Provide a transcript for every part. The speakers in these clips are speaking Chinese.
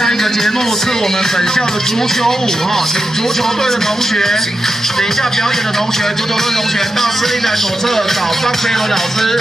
下一个节目是我们本校的足球舞哈，足球队的同学，等一下表演的同学，足球队同学到司令台左侧找方培伦老师。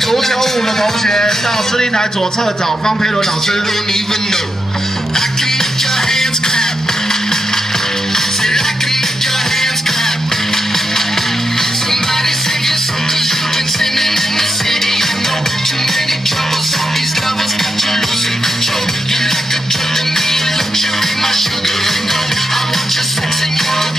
足球舞的同学到司令台左侧找方培伦老师。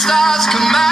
stars come out.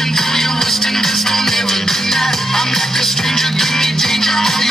Rushing through your western distance, never deny. I'm like a stranger, give me danger.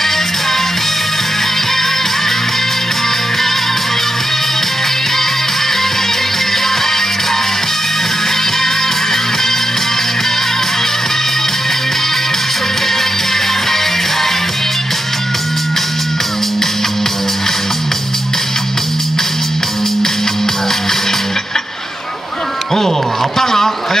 哦，好棒啊！哎呀。